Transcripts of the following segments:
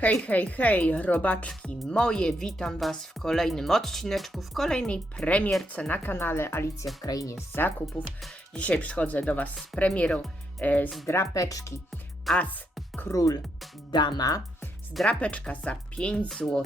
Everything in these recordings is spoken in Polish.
Hej, hej, hej, robaczki moje, witam Was w kolejnym odcineczku, w kolejnej premierce na kanale Alicja w Krainie Zakupów. Dzisiaj przychodzę do Was z premierą e, z drapeczki As, Król, Dama. Z drapeczka za 5 zł.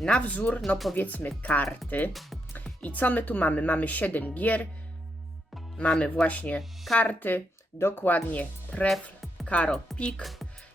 Na wzór, no powiedzmy, karty. I co my tu mamy? Mamy 7 gier, mamy właśnie karty, dokładnie trefl, karo, pik.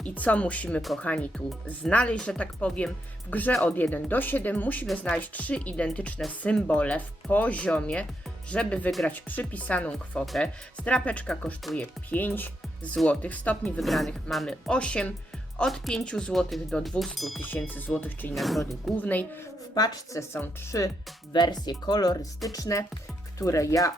I co musimy, kochani, tu znaleźć, że tak powiem? W grze od 1 do 7 musimy znaleźć trzy identyczne symbole w poziomie, żeby wygrać przypisaną kwotę. Strapeczka kosztuje 5 zł, stopni wygranych mamy 8, od 5 zł do 200 tysięcy złotych, czyli nagrody głównej. W paczce są trzy wersje kolorystyczne, które ja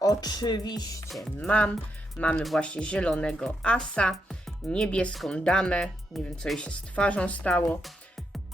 oczywiście mam. Mamy właśnie zielonego asa, niebieską damę, nie wiem co jej się z twarzą stało,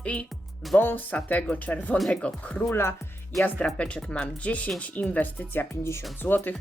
i wąsatego czerwonego króla. Ja z drapeczek mam 10, inwestycja 50 zł.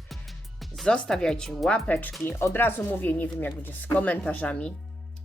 Zostawiajcie łapeczki. Od razu mówię, nie wiem jak będzie z komentarzami,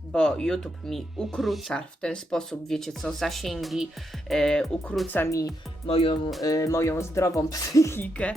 bo YouTube mi ukróca w ten sposób, wiecie co, zasięgi, e, ukróca mi moją, e, moją zdrową psychikę.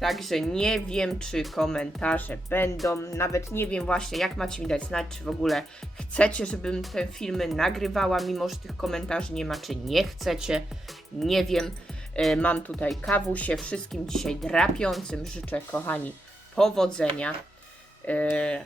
Także nie wiem, czy komentarze będą. Nawet nie wiem właśnie, jak macie mi dać znać, czy w ogóle chcecie, żebym te filmy nagrywała, mimo że tych komentarzy nie ma, czy nie chcecie. Nie wiem. E, Mam tutaj kawusie. Wszystkim dzisiaj drapiącym życzę, kochani, powodzenia. E,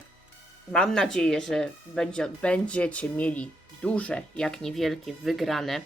Mam nadzieję, że będzie, będziecie mieli duże, jak niewielkie, wygrane.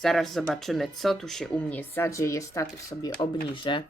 Zaraz zobaczymy, co tu się u mnie zadzieje. Statyw sobie obniżę.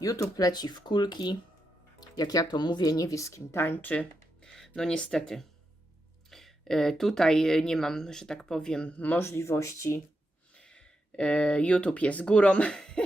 YouTube leci w kulki. Jak ja to mówię, nie wie z kim tańczy. No niestety. E, Tutaj nie mam, że tak powiem, możliwości. E, YouTube jest górą,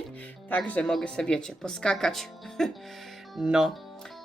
także mogę sobie, wiecie, poskakać. No.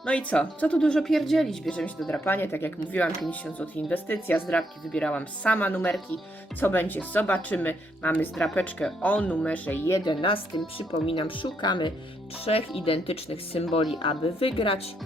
No i co? Co tu dużo pierdzielić? Bierzemy się do drapania, tak jak mówiłam, 50 zł inwestycja. Z drapki wybierałam sama numerki. Co będzie? Zobaczymy. Mamy zdrapeczkę o numerze 11. Przypominam, szukamy trzech identycznych symboli, aby wygrać.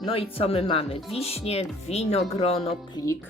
No i co my mamy? Wiśnie, winogrono, plik.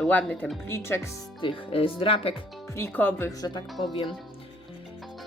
Ładny ten pliczek z tych e, zdrapek plikowych, że tak powiem.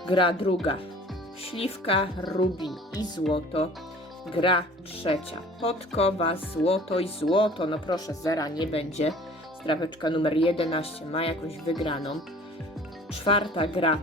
Gra druga. Śliwka, rubin i złoto. Gra trzecia. Podkowa, złoto i złoto. No proszę, zera nie będzie. Strapeczka numer 11 ma jakąś wygraną. Czwarta gra.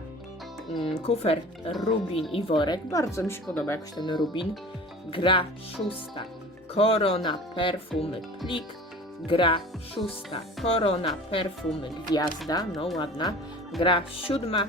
mm, Kufer, rubin i worek. Bardzo mi się podoba jakoś ten rubin. Gra szósta. Korona, perfumy, plik. Gra szósta. Korona, perfumy, gwiazda. No ładna. Gra siódma.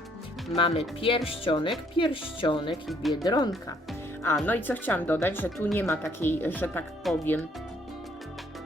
Mamy pierścionek, pierścionek i biedronka. A, no i co chciałam dodać, że tu nie ma takiej, że tak powiem.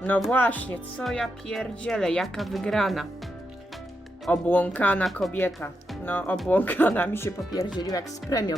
No właśnie, co ja pierdzielę, jaka wygrana. Obłąkana kobieta. No, obłąkana mi się popierdzieliła jak z premią,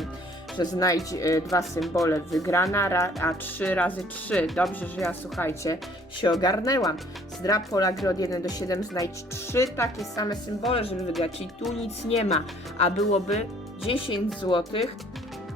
że znajdź y, dwa symbole wygrana, ra, a trzy razy trzy. Dobrze, że ja, słuchajcie, się ogarnęłam. Z pola gry od 1 do 7 znajdź trzy takie same symbole, żeby wygrać, czyli tu nic nie ma, a byłoby 10 złotych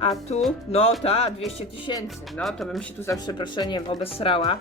a tu, no ta, 200 tysięcy. No to bym się tu za przeproszeniem obesrała.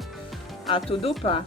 A tu dupa.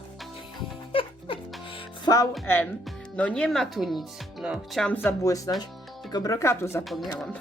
VM. No nie ma tu nic. No, chciałam zabłysnąć, tylko brokatu zapomniałam.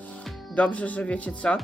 Dobrze, że wiecie co?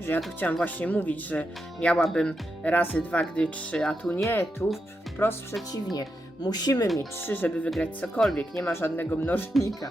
Że ja tu chciałam właśnie mówić, że miałabym razy dwa, gdy trzy, a tu nie, tu wprost przeciwnie. Musimy mieć trzy, żeby wygrać cokolwiek. Nie ma żadnego mnożnika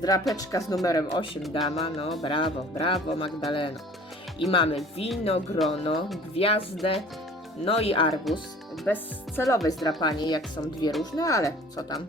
drapeczka z numerem 8 dama, no brawo, brawo Magdaleno. I mamy winogrono, gwiazdę, no i arbuz. Bezcelowe zdrapanie, jak są dwie różne, ale co tam.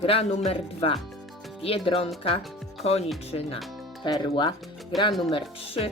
Gra numer 2, biedronka, koniczyna, perła. Gra numer 3,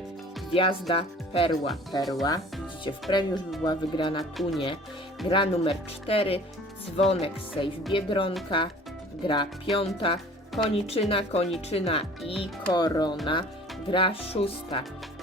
gwiazda, perła, perła. Widzicie, w premium już by była wygrana, tu nie. Gra numer 4, dzwonek, save, biedronka. Gra piąta, koniczyna, koniczyna i korona. Gra szósta.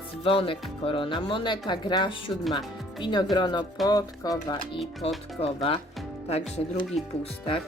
Dzwonek, korona, moneta, gra siódma. Winogrono, podkowa i podkowa. Także drugi pustak.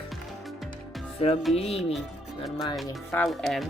Zrobili mi normalnie VM.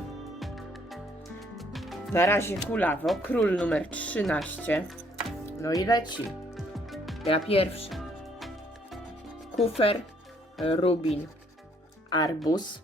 Na razie kulawo. Król numer 13. No i leci. Gra pierwsza. Kufer, rubin, arbuz,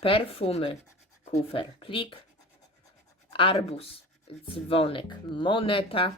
perfumy, kufer, klik, arbuz, dzwonek, moneta,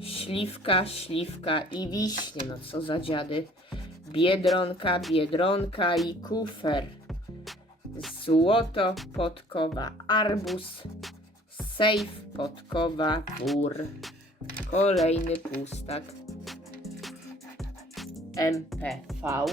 śliwka, śliwka i wiśnie. No co za dziady. Biedronka, biedronka i kufer. Złoto, podkowa, arbuz, sejf, podkowa, wór. Kolejny pustak. MPV.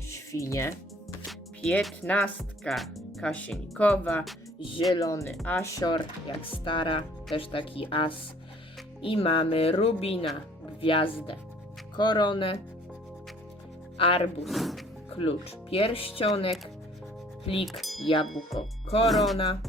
Świnie. Piętnastka Kasieńkowa. Zielony asior, jak stara, też taki as. I mamy rubina, gwiazdę, koronę, arbuz, klucz, pierścionek, plik, jabłko, korona,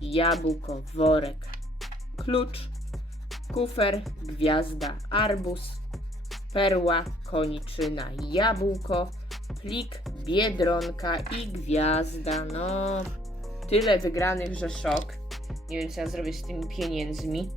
jabłko, worek, klucz, kufer, gwiazda, arbuz, perła, koniczyna, jabłko, plik, biedronka i gwiazda. No, tyle wygranych, że szok. Nie wiem, co ja zrobię z tymi pieniędzmi.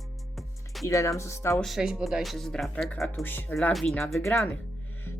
Ile nam zostało? 6 bodajże zdrapek, a tuś lawina wygranych.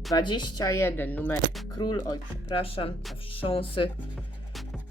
21, numer król, oj przepraszam, za wstrząsy.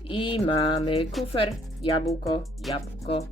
I mamy kufer, jabłko, jabłko,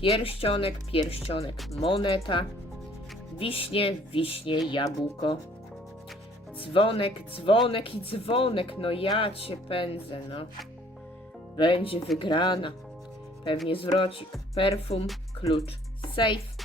pierścionek, pierścionek, moneta, wiśnie, wiśnie, jabłko, dzwonek, dzwonek i dzwonek, no ja cię pędzę, no. Będzie wygrana. Pewnie zwrocik, perfum, klucz, safe,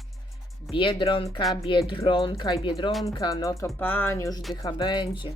biedronka, biedronka i biedronka, no to pani już dycha będzie.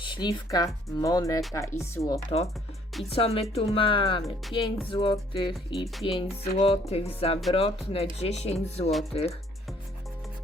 Śliwka, moneta i złoto. I co my tu mamy? 5 złotych i 5 złotych, zawrotne 10 złotych.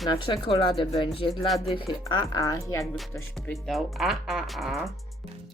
Na czekoladę będzie dla dychy AA, jakby ktoś pytał. AAA.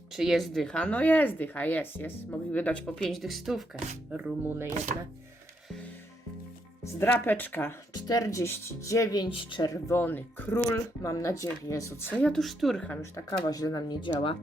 Czy jest dycha? No jest dycha, jest, jest. Mogliby dać po 5 dych stówkę. Rumuny. Zdrapeczka 49, czerwony król. Mam nadzieję, Jezu, co ja tu szturcham? Już ta kawa źle na mnie działa.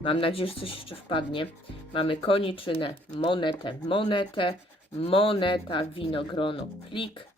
Mam nadzieję, że coś jeszcze wpadnie. Mamy koniczynę, monetę, monetę, moneta, winogrono, plik,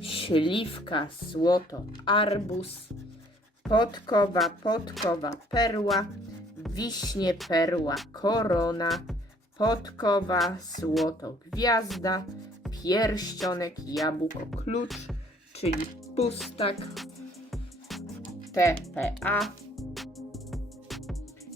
śliwka, złoto, arbuz, podkowa, podkowa, perła, wiśnie, perła, korona, podkowa, złoto, gwiazda, pierścionek, jabłko, klucz, czyli pustak, TPA.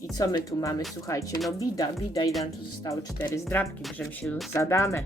I co my tu mamy? Słuchajcie, no bida, bida, ile nam tu zostały cztery zdrabki, bierzemy się za damę.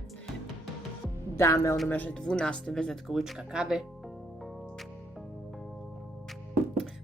Damę o numerze 12, wezmę tylko łyczka kawy.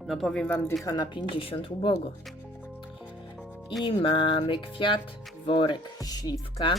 No powiem wam, dycha na 50 ubogo. I mamy kwiat, worek, śliwka,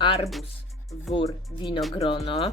arbuz, wór, winogrono,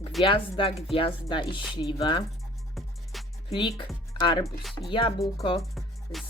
gwiazda, gwiazda i śliwa, plik, arbuz, jabłko,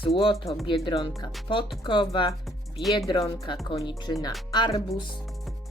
złoto, biedronka, podkowa, biedronka, koniczyna, arbuz,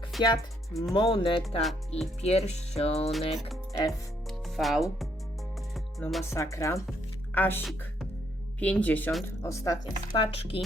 kwiat, moneta i pierścionek FV. No masakra. Asik 50, ostatnia z paczki.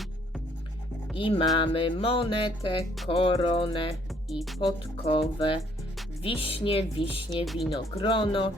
I mamy monetę, koronę i podkowę, wiśnie, wiśnie, winogrono,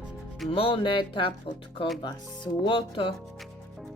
moneta, podkowa, złoto,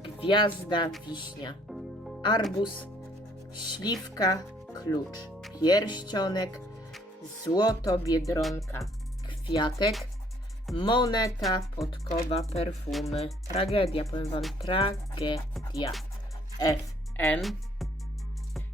gwiazda, wiśnia, arbuz, śliwka, klucz, pierścionek, złoto, biedronka, kwiatek, moneta, podkowa, perfumy, tragedia, powiem wam, tragedia. FM.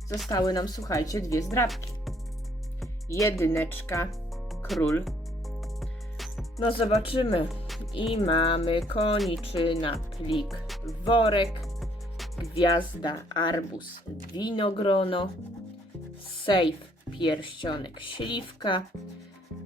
Zostały nam, słuchajcie, dwie zdrabki. Jedyneczka, król. No zobaczymy. I mamy koniczyna, plik, worek, gwiazda, arbuz, winogrono, sejf, pierścionek, śliwka,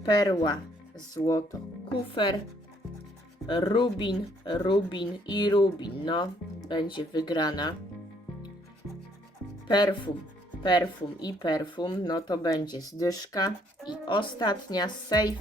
perła, złoto, kufer, rubin, rubin i rubin. No, będzie wygrana. Perfum, perfum i perfum, no to będzie zdyszka. I ostatnia, safe,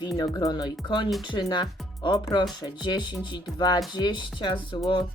winogrono i koniczyna. O proszę, 10 i 20 zł.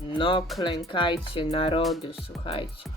No klękajcie narody, słuchajcie.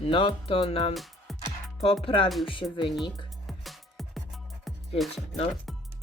No to nam poprawił się wynik. Wiecie, no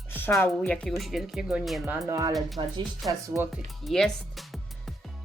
szału jakiegoś wielkiego nie ma, no ale 20 zł jest.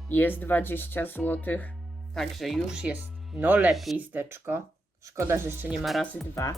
jest 20 zł, także już jest no lepiej zdeczko. Szkoda, że jeszcze nie ma razy dwa.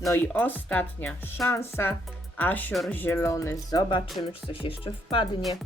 No i ostatnia szansa, asior zielony, zobaczymy, czy coś jeszcze wpadnie.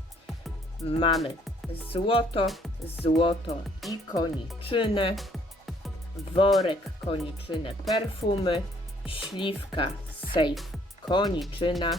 Mamy złoto, złoto i koniczynę, worek koniczynę perfumy, śliwka safe koniczyna,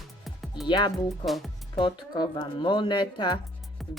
jabłko podkowa moneta,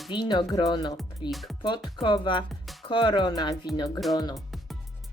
winogrono plik podkowa, korona winogrono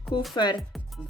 kufer,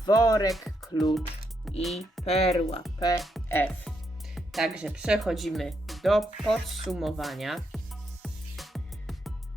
worek klucz i perła PF. Także przechodzimy do podsumowania.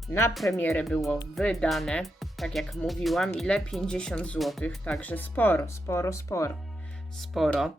Na premierę było wydane, tak jak mówiłam, ile 50 zł, także sporo, sporo, sporo, sporo.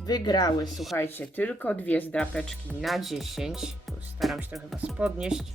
Wygrały, słuchajcie, tylko dwie zdrapeczki na 10. Tu staram się trochę Was podnieść,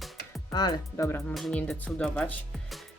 ale dobra, może nie decydować.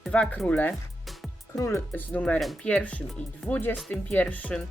Dwa króle. Król z numerem pierwszym i 21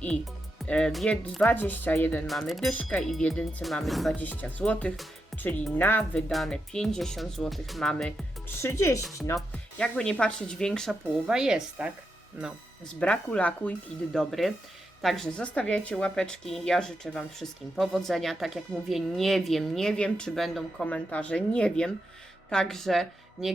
i e, w jed- 21 mamy dyszkę i w jedynce mamy 20 zł, czyli na wydane 50 zł mamy 30. No, jakby nie patrzeć, większa połowa jest, tak? No, z braku laku i kid dobry. Także zostawiajcie łapeczki. Ja życzę Wam wszystkim powodzenia. Tak jak mówię, nie wiem, nie wiem, czy będą komentarze, nie wiem. Także nie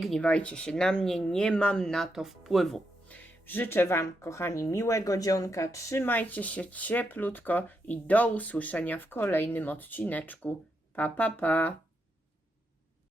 gniewajcie się na mnie, nie mam na to wpływu. Życzę Wam, kochani, miłego dzionka. Trzymajcie się cieplutko i do usłyszenia w kolejnym odcineczku. Pa, pa, pa.